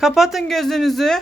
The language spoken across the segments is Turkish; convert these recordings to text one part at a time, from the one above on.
Kapatın gözünüzü.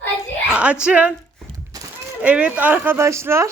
Acı. Açın. Evet arkadaşlar.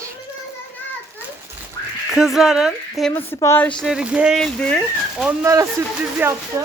Kızların temiz siparişleri geldi. Onlara sürpriz yaptım.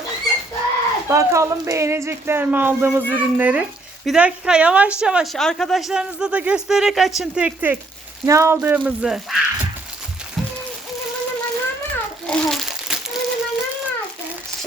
Bakalım beğenecekler mi aldığımız ürünleri. Bir dakika yavaş yavaş arkadaşlarınızla da göstererek açın tek tek ne aldığımızı.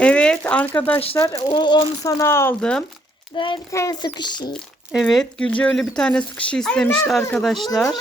Evet arkadaşlar o onu sana aldım. Böyle bir tane sıkışayım. Evet Gülce öyle bir tane sıkışı istemişti arkadaşlar.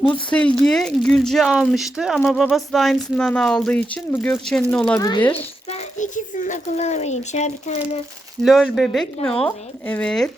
Bu silgiyi Gülce almıştı ama babası da aynısından aldığı için bu Gökçe'nin olabilir. Ben ikisini de kullanamayayım. Şöyle bir tane. Lol bebek mi o? bebek. Evet.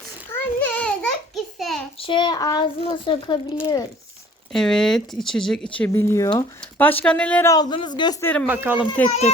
Anne gise. Şöyle ağzına sokabiliyoruz. Evet içecek içebiliyor. Başka neler aldınız gösterin bakalım tek tek.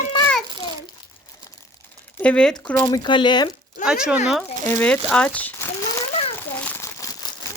Evet kromi kalem. Aç onu. Evet aç.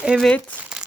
Evet.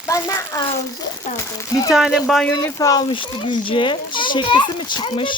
Bana aldı. Bir tane banyo lifi almıştı Gülce. Çiçeklisi mi çıkmış?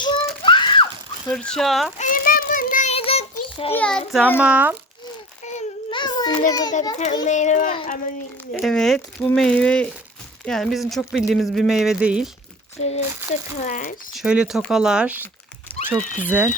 Fırça. İstiyorum. Tamam. Üstünde burada bir tane meyve var ama bilmiyorum. Evet bu meyve yani bizim çok bildiğimiz bir meyve değil. Şöyle sıkılar. Şöyle tokalar. Çok güzel.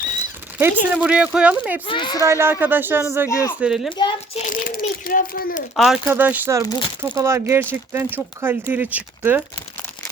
Hepsini buraya koyalım. Hepsini sırayla arkadaşlarınıza gösterelim. Gökçe'nin mikrofonu. Arkadaşlar bu tokalar gerçekten çok kaliteli çıktı.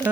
Ee,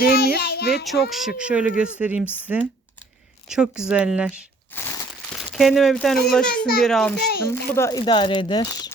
demir ve çok şık. Şöyle göstereyim size. Çok güzeller. Kendime bir tane bulaşık süngeri almıştım. Bu da idare eder.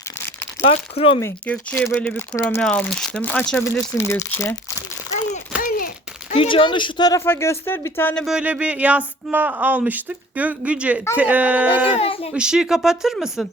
Bak kromi. Gökçe'ye böyle bir kromi almıştım. Açabilirsin Gökçe. Anne anne. Gülce onu şu tarafa göster. Bir tane böyle bir yansıtma almıştık. Gö- Gülce te- eee, ışığı kapatır mısın?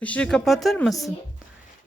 Işığı kapatır mısın?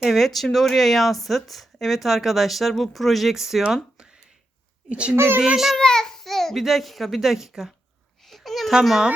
Evet şimdi oraya yansıt. Evet arkadaşlar bu projeksiyon. İçinde değiş... Bir dakika bir dakika. Tamam.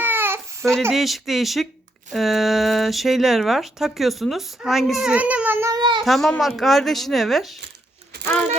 Böyle değişik değişik eee, şeyler var. Takıyorsunuz. Hangisi? bana ver. Tamam kardeşine ver.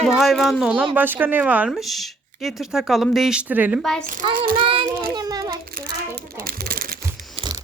Bu hayvanlı olan başka ne varmış? Getir takalım değiştirelim. Başka. Anne bak.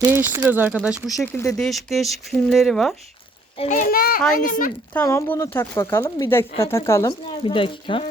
Değiştiriyoruz arkadaş. Bu şekilde değişik değişik filmleri var. Evet. Hangisini? Tamam bunu tak bakalım. Bir dakika takalım. Bir dakika.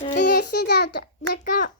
Güneşi de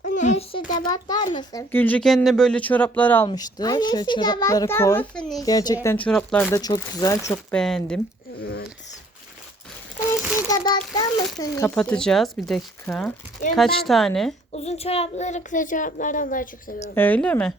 güneşi de bakar mısın? Gülce kendine böyle çoraplar almıştı. Annesi Şöyle çorapları koy. Gerçekten çoraplar da çok güzel. Çok beğendim. Güneşi de bakar mısın? Kapatacağız. Bir dakika. Yani Kaç ben tane? Uzun çorapları kısa çoraplardan daha çok seviyorum. Öyle mi?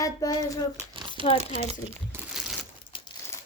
Evet böyle çok spor tarzı.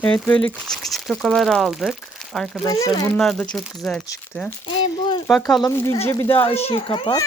Evet böyle küçük küçük tokalar aldık. Arkadaşlar bunlar da çok güzel çıktı. E bu Bakalım Gülce bir daha ışığı kapat.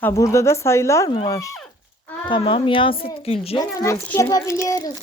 Ha burada da sayılar mı var? Tamam yansıt Gülce. matematik yapabiliyoruz.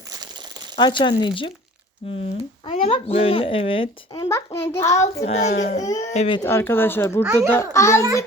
Aç anneciğim. Hmm, Anne bak Böyle evet. Anne bak nerede? 6 Ee, evet arkadaşlar burada da 6 bölü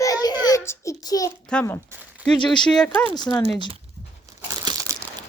3 2. tamam. Gülce ışığı yakar mısın anneciğim?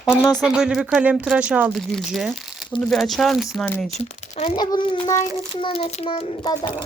Ondan sonra böyle bir kalem tıraş aldı Gülce. Bunu bir açar mısın anneciğim? Anne bunun aynısından Esma'da da var.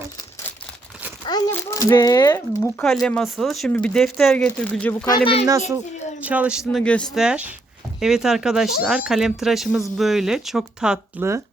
Anne bu Ve bu kalem asıl. Şimdi bir defter getir Gülce. Bu kalemin nasıl getiriyorum. çalıştığını göster. Evet arkadaşlar kalem tıraşımız böyle. Çok tatlı.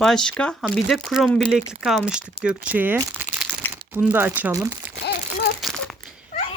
Başka? Ha, bir de krom bileklik almıştık Gökçe'ye. Bunu da açalım.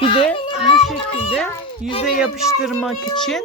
Bir de bu şekilde yüze yapıştırmak için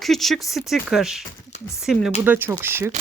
küçük sticker. Simli. Bu da çok şık.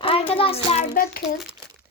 Arkadaşlar bakın.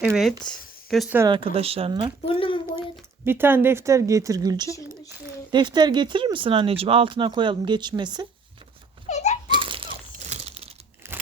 Evet. Göster arkadaşlarına. Burnumu boyadım. Bir tane defter getir Gülce. Şunu şöyle. Defter getirir misin anneciğim? Altına koyalım geçmesin.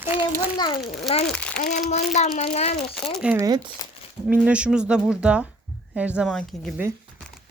Anne bundan ben anne bundan bana mısın? Evet. Minnoşumuz da burada. Her zamanki gibi.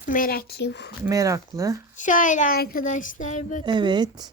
Meraklı. Meraklı. Şöyle arkadaşlar bakın. Evet.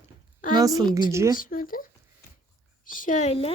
Nasıl Anne, gücü? çalışmadı. Şöyle.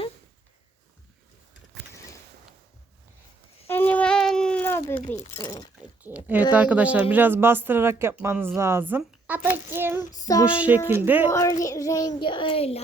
Evet arkadaşlar biraz bastırarak yapmanız lazım. Apacığım. Sonra şekilde- Mor rengi öyle.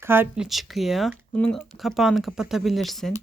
Kalpli çıkıyor. Bunun kapağını kapatabilirsin.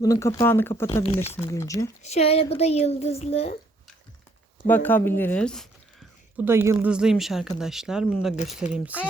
Bunun kapağını kapatabilirsin Gülce. Şöyle bu da yıldızlı. Bakabiliriz. Bu da yıldızlıymış arkadaşlar. Bunu da göstereyim size.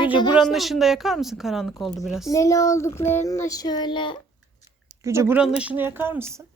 Gülce buranın Arkadaşlar, ışığını da yakar mısın? Karanlık oldu biraz. Neli olduklarını da şöyle Gülce buranın ışığını yakar mısın?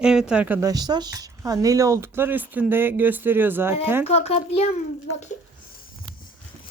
Evet arkadaşlar. Ha neli oldukları üstünde gösteriyor zaten. Evet kokabiliyor mu? Bir Bakayım.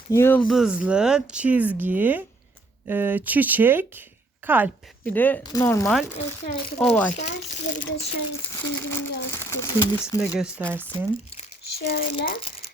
Yıldızlı, çizgi, e, çiçek, kalp. Bir de normal Evet arkadaşlar. Oval. Size bir de şöyle silgimi göstereyim. silgisini de göstersin. Şöyle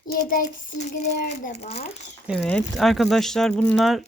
yedek silgiler de var. Evet arkadaşlar bunlar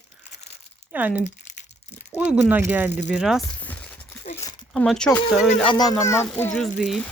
yani uyguna geldi biraz. Ama çok da öyle aman aman ucuz değil.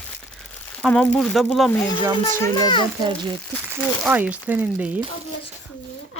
Ama burada bulamayacağımız şeylerden tercih ettik. Bu hayır senin değil.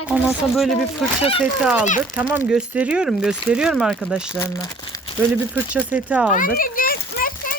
Ondan sonra böyle bir fırça seti aldık. Tamam gösteriyorum gösteriyorum arkadaşlarına. Böyle bir fırça seti aldık.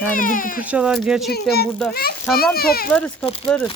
Yani bu fırçalar gerçekten burada. Tamam toplarız toplarız.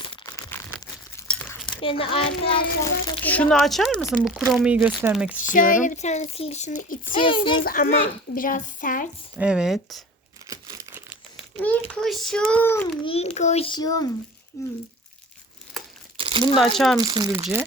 Yani arkadaşlar çok güzel. Şunu açar mısın? Bu kromiyi göstermek istiyorum. Şöyle bir tanesini şunu itiyorsunuz ama biraz sert. Evet. Minkoşum, minkoşum. Hmm. Bunu da açar mısın Gülce?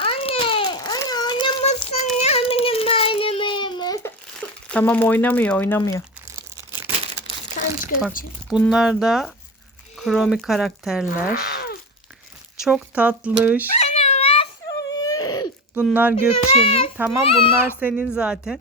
Anne, anne oynamasın ya benim annemimi. Tamam oynamıyor oynamıyor. Bak bunlar da kromi karakterler. Çok tatlış. Bunlar Gökçe'nin. Tamam bunlar senin zaten.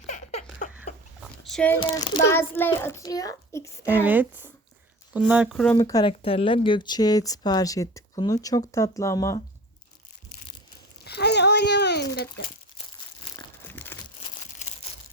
Şöyle bazıları atıyor. ikisi de- Evet. Bunlar kromi karakterler. Gökçe'ye sipariş ettik bunu. Çok tatlı ama. Hadi oynamayın bakın.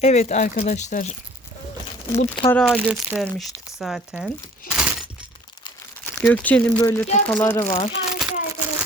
Evet arkadaşlar. Bu tarağı göstermiştik zaten. Gökçe'nin böyle tokaları var.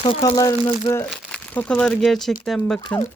Tokalarınızı tokaları gerçekten bakın.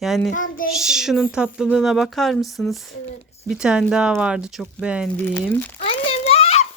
Yani şunun tatlılığına bakar mısınız? Evet. Bir tane daha vardı çok beğendiğim. Anne ver.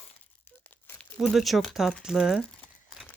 Bu da çok tatlı.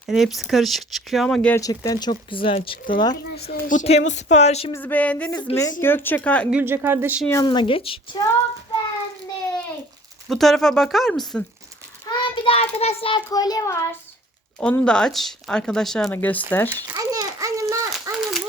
Yani hepsi karışık çıkıyor ama gerçekten çok güzel çıktılar. Arkadaşlar Bu şey- Temmuz siparişimizi beğendiniz mi? Sıkışıyor. Gökçe Gülce kardeşin yanına geç. Çok beğendik. Bu tarafa bakar mısın? Ha bir de arkadaşlar kolye var. Onu da aç. Arkadaşlarına göster. Anne anne ben anne bu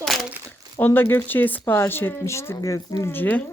yaptı. Onu da Gökçe'ye sipariş etmişti Gö- Gülce.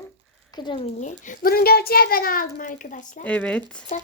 Kremili. Bunun göçeği ben aldım arkadaşlar. Evet. Tak.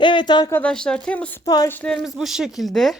Evet arkadaşlar Temmuz siparişlerimiz bu şekilde.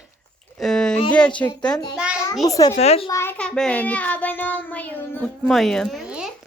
Ee, gerçekten bu sefer beğendik. abone olmayı unutmayın. Unutmayın.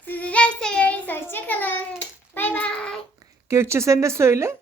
Sizi çok seviyoruz. Hoşçakalın. Bay bay. Gökçe sen de söyle.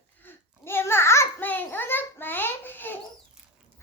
Deme atmayın, unutmayın.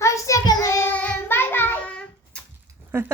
Hoşçakalın.